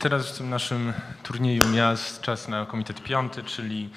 teraz w tym naszym turnieju miast czas na komitet piąty, czyli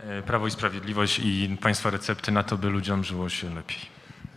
e, Prawo i Sprawiedliwość i Państwa recepty na to, by ludziom żyło się lepiej.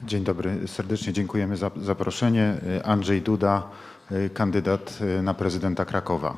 Dzień dobry, serdecznie dziękujemy za zaproszenie. Andrzej Duda, y, kandydat na prezydenta Krakowa.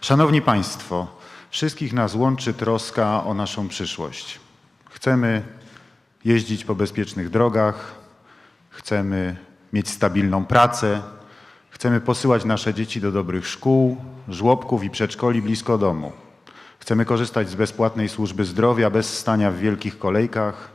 Szanowni Państwo, wszystkich nas łączy troska o naszą przyszłość. Chcemy jeździć po bezpiecznych drogach, chcemy mieć stabilną pracę, chcemy posyłać nasze dzieci do dobrych szkół, żłobków i przedszkoli blisko domu. Chcemy korzystać z bezpłatnej służby zdrowia bez stania w wielkich kolejkach,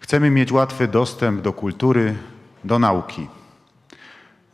Chcemy mieć łatwy dostęp do kultury, do nauki.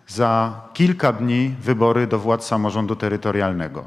Za kilka dni wybory do władz samorządu terytorialnego.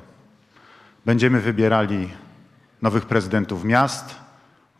Będziemy wybierali nowych prezydentów miast,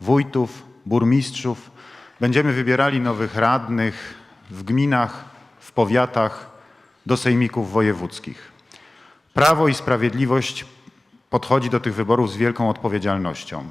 wójtów, burmistrzów. Będziemy wybierali nowych radnych w gminach, w powiatach, do sejmików wojewódzkich. Prawo i Sprawiedliwość podchodzi do tych wyborów z wielką odpowiedzialnością.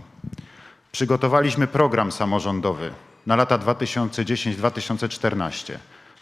Przygotowaliśmy program samorządowy na lata 2010-2014,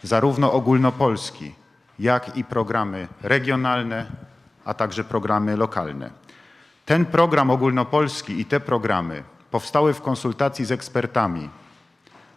zarówno ogólnopolski, jak i programy regionalne, a także programy lokalne. Ten program ogólnopolski i te programy powstały w konsultacji z ekspertami,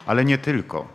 ale nie tylko,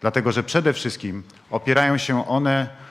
dlatego że przede wszystkim opierają się one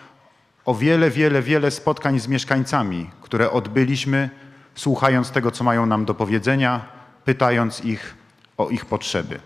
o wiele, wiele, wiele spotkań z mieszkańcami, które odbyliśmy, słuchając tego, co mają nam do powiedzenia, pytając ich o ich potrzeby.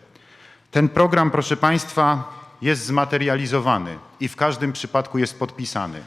Ten program, proszę Państwa, jest zmaterializowany i w każdym przypadku jest podpisany,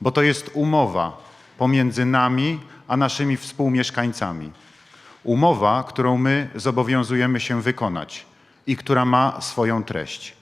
bo to jest umowa pomiędzy nami a naszymi współmieszkańcami. Umowa, którą my zobowiązujemy się wykonać i która ma swoją treść.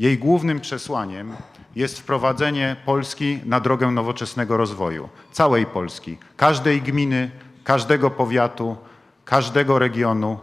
Jej głównym przesłaniem jest wprowadzenie Polski na drogę nowoczesnego rozwoju, całej Polski, każdej gminy, każdego powiatu, każdego regionu,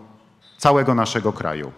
całego naszego kraju.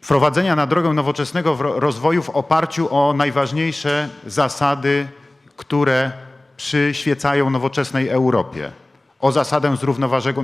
Wprowadzenia na drogę nowoczesnego rozwoju w oparciu o najważniejsze zasady, które przyświecają nowoczesnej Europie. O zasadę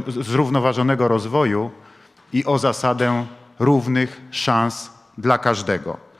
zrównoważonego rozwoju i o zasadę równych szans dla każdego.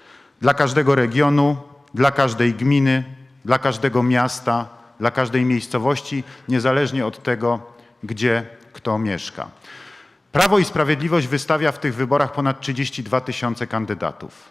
Dla każdego regionu, dla każdej gminy, dla każdego miasta, dla każdej miejscowości, niezależnie od tego, gdzie kto mieszka. Prawo i Sprawiedliwość wystawia w tych wyborach ponad 32 tysiące kandydatów.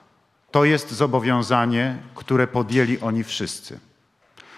To jest zobowiązanie, które podjęli oni wszyscy.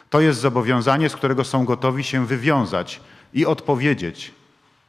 To jest zobowiązanie, z którego są gotowi się wywiązać i odpowiedzieć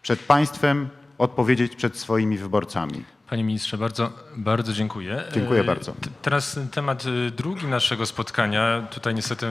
przed państwem, odpowiedzieć przed swoimi wyborcami. Panie ministrze, bardzo, bardzo dziękuję. Dziękuję E, bardzo. Teraz temat e, drugi naszego spotkania. Tutaj niestety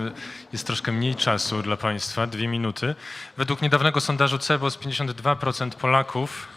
jest troszkę mniej czasu dla Państwa, dwie minuty. Według niedawnego sondażu CEBOS 52% Polaków,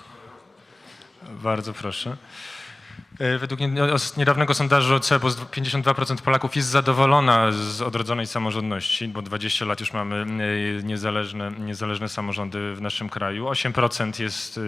bardzo proszę, E, Według niedawnego sondażu CEBOS 52% Polaków jest zadowolona z odrodzonej samorządności, bo 20 lat już mamy niezależne, niezależne samorządy w naszym kraju. 8% jest,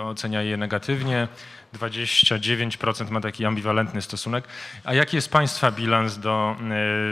ocenia je negatywnie, 29% ma taki ambiwalentny stosunek. A jaki jest Państwa bilans do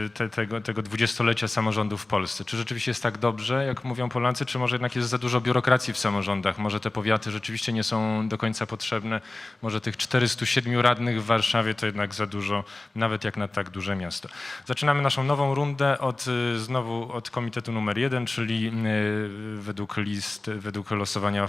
e, te, tego, tego dwudziestolecia samorządu w Polsce? Czy rzeczywiście jest tak dobrze, jak mówią Polacy, czy może jednak jest za dużo biurokracji w samorządach? Może te powiaty rzeczywiście nie są do końca potrzebne? Może tych 407 radnych w Warszawie to jednak za dużo, nawet jak na tak duże miasto. Zaczynamy naszą nową rundę od, y, znowu od komitetu numer jeden, czyli y, według list, według losowania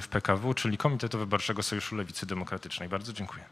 w PKW, czyli Komitetu Wyborczego Sojuszu Lewicy Demokratycznej. Bardzo dziękuję.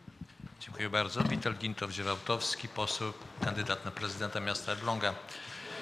Dziękuję bardzo. Witold Gintow-Ziewałtowski, poseł, kandydat na prezydenta miasta Elbląga.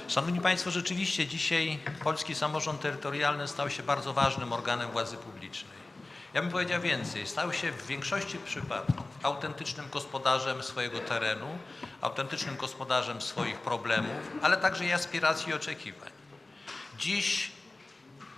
Szanowni Państwo, rzeczywiście dzisiaj polski samorząd terytorialny stał się bardzo ważnym organem władzy publicznej. Ja bym powiedział więcej, stał się w większości przypadków autentycznym gospodarzem swojego terenu, autentycznym gospodarzem swoich problemów, ale także i aspiracji i oczekiwań. Dziś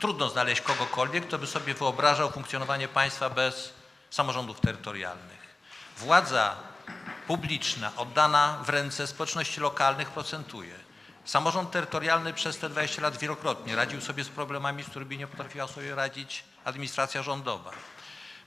trudno znaleźć kogokolwiek, kto by sobie wyobrażał funkcjonowanie państwa bez samorządów terytorialnych. Władza publiczna oddana w ręce społeczności lokalnych procentuje. Samorząd terytorialny przez te 20 lat wielokrotnie radził sobie z problemami, z którymi nie potrafiła sobie radzić administracja rządowa.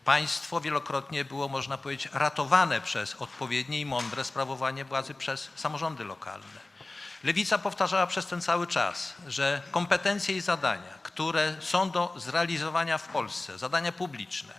Państwo wielokrotnie było, można powiedzieć, ratowane przez odpowiednie i mądre sprawowanie władzy przez samorządy lokalne. Lewica powtarzała przez ten cały czas, że kompetencje i zadania, które są do zrealizowania w Polsce, zadania publiczne,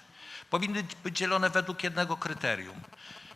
powinny być dzielone według jednego kryterium.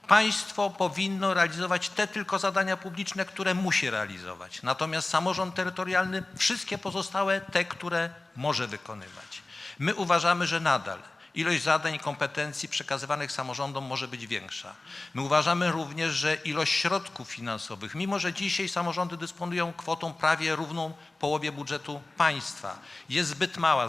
Państwo powinno realizować te tylko zadania publiczne, które musi realizować. Natomiast samorząd terytorialny wszystkie pozostałe te, które może wykonywać. My uważamy, że nadal ilość zadań i kompetencji przekazywanych samorządom może być większa. My uważamy również, że ilość środków finansowych, mimo że dzisiaj samorządy dysponują kwotą prawie równą połowie budżetu państwa, jest zbyt mała,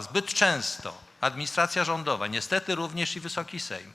zbyt często administracja rządowa, niestety również i Wysoki Sejm,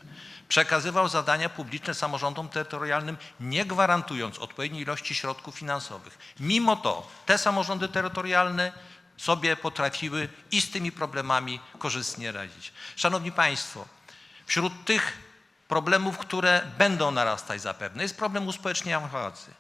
przekazywał zadania publiczne samorządom terytorialnym, nie gwarantując odpowiedniej ilości środków finansowych. Mimo to te samorządy terytorialne sobie potrafiły i z tymi problemami korzystnie radzić. Szanowni Państwo, wśród tych problemów, które będą narastać zapewne, jest problem uspołecznienia władzy.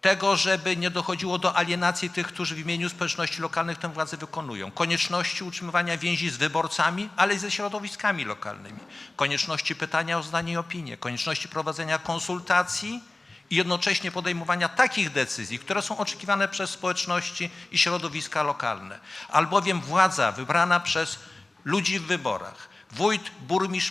Tego, żeby nie dochodziło do alienacji tych, którzy w imieniu społeczności lokalnych tę władzę wykonują. Konieczności utrzymywania więzi z wyborcami, ale i ze środowiskami lokalnymi. Konieczności pytania o zdanie i opinię. Konieczności prowadzenia konsultacji i jednocześnie podejmowania takich decyzji, które są oczekiwane przez społeczności i środowiska lokalne. Albowiem władza wybrana przez ludzi w wyborach, wójt, burmistrz,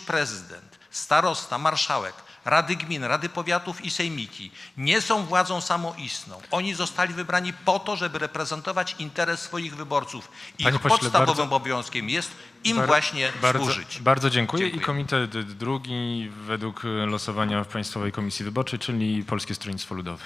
prezydent, starosta, marszałek, rady gmin, rady powiatów i sejmiki nie są władzą samoistną. Oni zostali wybrani po to, żeby reprezentować interes swoich wyborców. Ich Panie pośle, podstawowym bardzo- obowiązkiem jest im Bar- właśnie bardzo, służyć. Bardzo dziękuję. Dziękuję. I komitet drugi według losowania w Państwowej Komisji Wyborczej, czyli Polskie Stronnictwo Ludowe.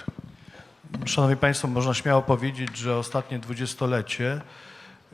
Szanowni Państwo, można śmiało powiedzieć, że ostatnie dwudziestolecie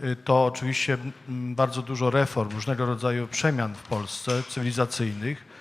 y, to oczywiście mm, bardzo dużo reform, różnego rodzaju przemian w Polsce cywilizacyjnych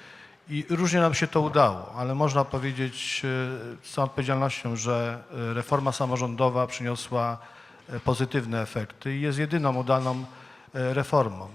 i różnie nam się to udało, ale można powiedzieć y, z całą odpowiedzialnością, że y, reforma samorządowa przyniosła y, pozytywne efekty i jest jedyną udaną reformą.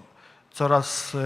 Coraz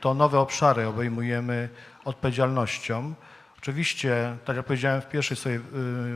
to nowe obszary obejmujemy odpowiedzialnością. Oczywiście, tak jak powiedziałem w pierwszej swojej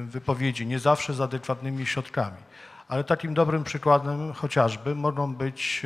wypowiedzi, nie zawsze z adekwatnymi środkami, ale takim dobrym przykładem chociażby mogą być,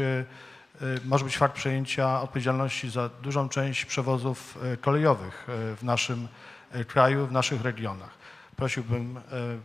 może być fakt przejęcia odpowiedzialności za dużą część przewozów y, kolejowych y, w naszym y, kraju, w naszych regionach. Prosiłbym y,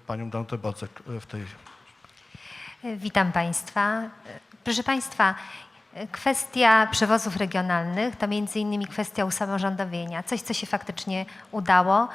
panią Danutę Bocek y, w tej Witam Państwa. Proszę Państwa, kwestia przewozów regionalnych to między innymi kwestia usamorządowienia, coś co się faktycznie udało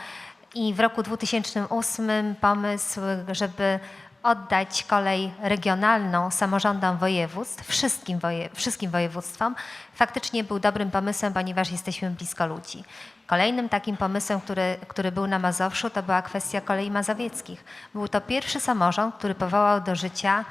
i w roku 2008 pomysł, żeby oddać kolej regionalną samorządom województw, wszystkim, woje, wszystkim województwom, faktycznie był dobrym pomysłem, ponieważ jesteśmy blisko ludzi. Kolejnym takim pomysłem, który, który był na Mazowszu, to była kwestia kolei mazowieckich. Był to pierwszy samorząd, który powołał do życia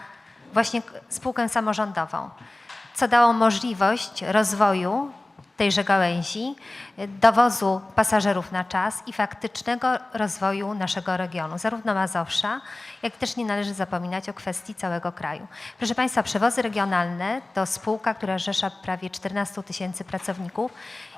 właśnie spółkę samorządową, co dało możliwość rozwoju tejże gałęzi, y, dowozu pasażerów na czas i faktycznego rozwoju naszego regionu, zarówno Mazowsza, jak też nie należy zapominać o kwestii całego kraju. Proszę Państwa, przewozy regionalne to spółka, która rzesza prawie 14 tysięcy pracowników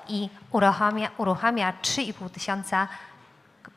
i uruchamia, uruchamia 3,5 tysiąca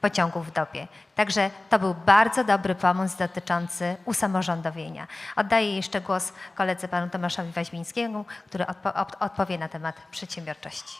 pociągów w dobie. Także to był bardzo dobry pomysł dotyczący usamorządowienia. Oddaję jeszcze głos koledze panu Tomaszowi Waźmińskiemu, który odpo- od- odpowie na temat przedsiębiorczości.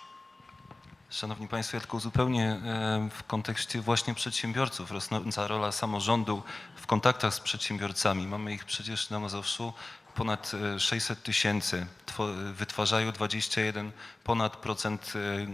Szanowni Państwo, ja tylko zupełnie e, w kontekście właśnie przedsiębiorców, rosnąca rola samorządu w kontaktach z przedsiębiorcami. Mamy ich przecież na Mazowszu ponad e, 600 tysięcy, Two- wytwarzają 21 ponad procent e, e,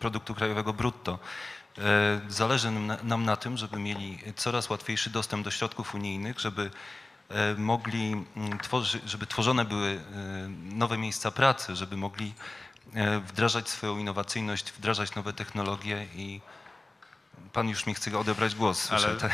produktu krajowego brutto. E, Zależy nam na, tym, żeby mieli coraz łatwiejszy dostęp do środków unijnych, żeby e, mogli mm, żeby tworzone były e, nowe miejsca pracy, żeby mogli wdrażać swoją innowacyjność, wdrażać nowe technologie i pan już mi chce odebrać głos. Ale- te-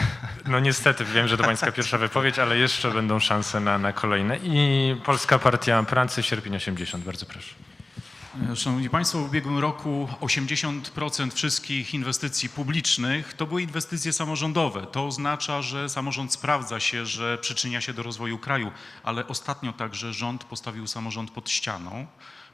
No niestety, wiem, że to Pańska pierwsza wypowiedź, ale jeszcze będą szanse na, na kolejne. I Polska Partia Pracy, sierpień 80. Bardzo proszę. Szanowni Państwo, w ubiegłym roku 80% wszystkich inwestycji publicznych to były inwestycje samorządowe. To oznacza, że samorząd sprawdza się, że przyczynia się do rozwoju kraju, ale ostatnio także rząd postawił samorząd pod ścianą,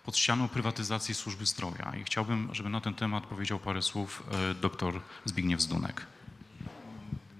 pod ścianą prywatyzacji służby zdrowia. I chciałbym, żeby na ten temat powiedział parę słów e, dr Zbigniew Zdunek.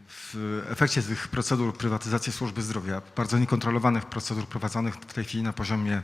w efekcie tych procedur prywatyzacji służby zdrowia, bardzo niekontrolowanych procedur prowadzonych w tej chwili na poziomie e,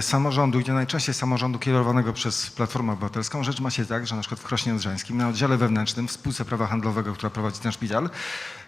samorządu i to najczęściej samorządu kierowanego przez Platformę Obywatelską, rzecz ma się tak, że na przykład w Krośnie Odrzańskim na oddziale wewnętrznym w spółce prawa handlowego, która prowadzi ten szpital,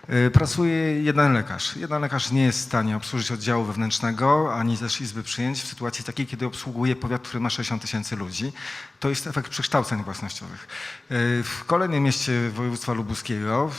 e, pracuje jeden lekarz. Jeden lekarz nie jest w stanie obsłużyć oddziału wewnętrznego, ani też izby przyjęć w sytuacji takiej, kiedy obsługuje powiat, który ma 60 tysięcy ludzi. To jest efekt przekształceń własnościowych. E, W kolejnym mieście województwa lubuskiego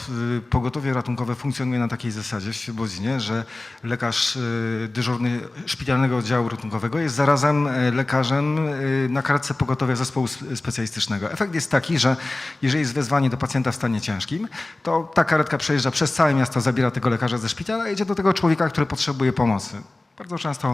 pogotowie ratunkowe funkcjonuje na takiej zasadzie w Świebodzinie, że lekarz e, dyżurny szpitalnego oddziału ratunkowego jest zarazem e, lekarzem e, na karetce pogotowia zespołu specjalistycznego. Efekt jest taki, że jeżeli jest wezwanie do pacjenta w stanie ciężkim, to ta karetka przejeżdża przez całe miasto, zabiera tego lekarza ze szpitala i idzie do tego człowieka, który potrzebuje pomocy. Bardzo często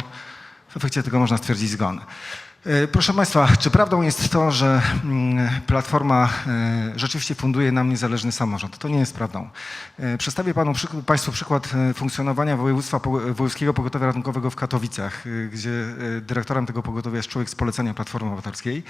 w efekcie tego można stwierdzić zgon. E, Proszę Państwa, czy prawdą jest to, że mm, Platforma e, rzeczywiście funduje nam niezależny samorząd? To nie jest prawdą. E, Przedstawię panu, Państwu przykład funkcjonowania województwa, Wojewódzkiego Pogotowia Ratunkowego w Katowicach, gdzie dyrektorem tego pogotowia jest człowiek z polecenia Platformy Obywatelskiej.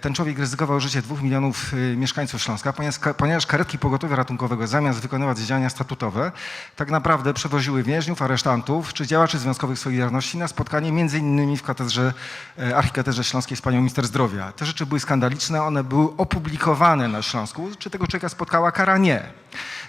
Ten człowiek ryzykował życie dwóch milionów mieszkańców Śląska, ponieważ, ka- ponieważ karetki pogotowia ratunkowego zamiast wykonywać działania statutowe, tak naprawdę przewoziły więźniów, aresztantów czy działaczy związkowych Solidarności na spotkanie między innymi w katedrze, e, archikatedrze śląskiej z panią minister zdrowia. Te rzeczy były skandaliczne, one były opublikowane na Śląsku. Czy tego człowieka spotkała kara? Nie.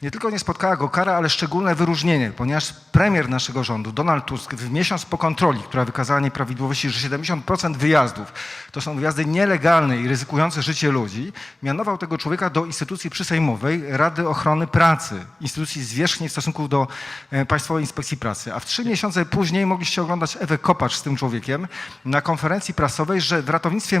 Nie tylko nie spotkała go kara, ale szczególne wyróżnienie, ponieważ premier naszego rządu, Donald Tusk, w miesiąc po kontroli, która wykazała nieprawidłowości, że 70% wyjazdów to są wyjazdy nielegalne i ryzykujące życie ludzi, mianował tego człowieka do instytucji przysejmowej Rady Ochrony Pracy, instytucji zwierzchniej w stosunku do e, Państwowej Inspekcji Pracy. A w trzy miesiące później mogliście oglądać Ewę Kopacz z tym człowiekiem na konferencji prasowej, że w ratownictwie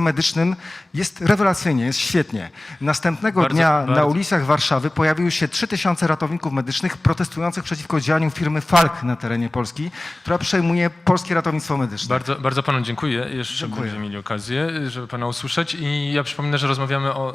medycznym jest rewelacyjnie, jest świetnie. Następnego Bardzo- dnia na bardzo- ulicach Warszawy pojawiły się 3000 ratowników medycznych protestujących przeciwko działaniu firmy Falk na terenie Polski, która przejmuje polskie ratownictwo medyczne. Bardzo, bardzo panu dziękuję. Jeszcze Dziękuję. będziemy mieli okazję, żeby pana usłyszeć. I ja przypomnę, że rozmawiamy o,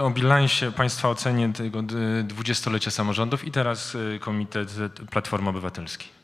o bilansie państwa ocenie tego dwudziestolecia samorządów i teraz y, Komitet Platformy Obywatelskiej.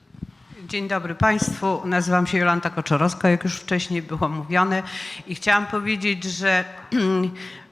Dzień dobry Państwu. Nazywam się Jolanta Koczorowska, jak już wcześniej było mówione i chciałam powiedzieć, że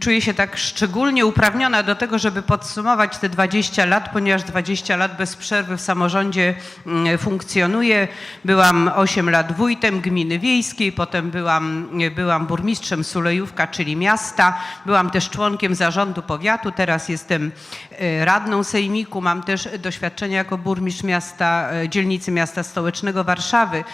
czuję się tak szczególnie uprawniona do tego, żeby podsumować te 20 lat, ponieważ 20 lat bez przerwy w samorządzie mm, funkcjonuję. Byłam 8 lat wójtem gminy wiejskiej, potem byłam, byłam burmistrzem Sulejówka, czyli miasta. Byłam też członkiem zarządu powiatu, teraz jestem e, radną sejmiku. Mam też doświadczenie jako burmistrz miasta, e, dzielnicy miasta stołecznego Warszawy.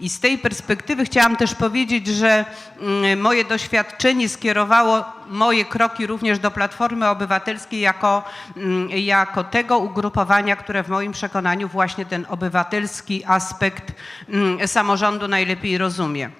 I z tej perspektywy chciałam też powiedzieć, że mm, moje doświadczenie skierowało moje kroki również do Platformy Obywatelskiej jako, mm, jako tego ugrupowania, które w moim przekonaniu właśnie ten obywatelski aspekt mm, samorządu najlepiej rozumie.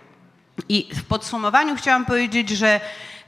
I w podsumowaniu chciałam powiedzieć, że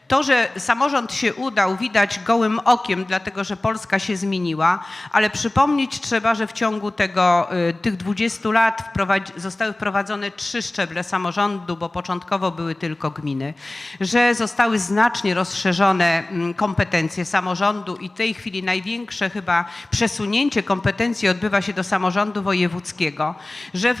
to, że samorząd się udał, widać gołym okiem, dlatego że Polska się zmieniła, ale przypomnieć trzeba, że w ciągu tego, y, tych 20 lat wprowadzi, zostały wprowadzone trzy szczeble samorządu, bo początkowo były tylko gminy, że zostały znacznie rozszerzone mm, kompetencje samorządu i w tej chwili największe chyba przesunięcie kompetencji odbywa się do samorządu wojewódzkiego, że w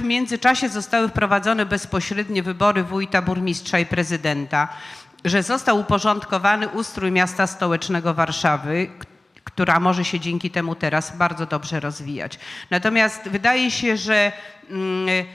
międzyczasie zostały wprowadzone bezpośrednie wybory wójta, burmistrza i prezydenta, że został uporządkowany ustrój miasta stołecznego Warszawy, która może się dzięki temu teraz bardzo dobrze rozwijać. Natomiast wydaje się, że mm,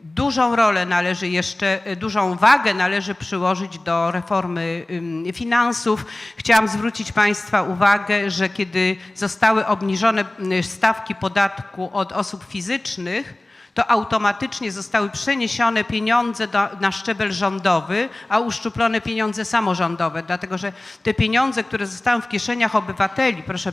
dużą rolę należy jeszcze, dużą wagę należy przyłożyć do reformy ym, finansów. Chciałam zwrócić Państwa uwagę, że kiedy zostały obniżone y, stawki podatku od osób fizycznych, to automatycznie zostały przeniesione pieniądze do, na szczebel rządowy, a uszczuplone pieniądze samorządowe, dlatego że te pieniądze, które zostały w kieszeniach obywateli, proszę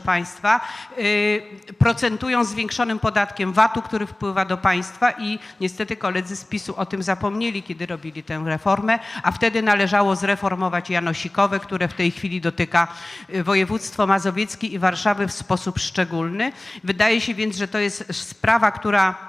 Państwa, yy, procentują zwiększonym podatkiem VAT-u, który wpływa do państwa i niestety koledzy z PiSu o tym zapomnieli, kiedy robili tę reformę, a wtedy należało zreformować Janosikowe, które w tej chwili dotyka y, województwo mazowieckie i Warszawy w sposób szczególny. Wydaje się więc, że to jest sprawa, która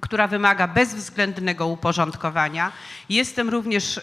która wymaga bezwzględnego uporządkowania. Jestem również y,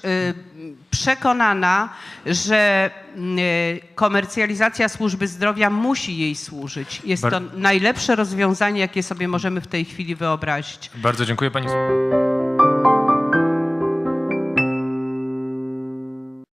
przekonana, że y, komercjalizacja służby zdrowia musi jej służyć. Jest to najlepsze rozwiązanie, jakie sobie możemy w tej chwili wyobrazić. Bardzo dziękuję pani.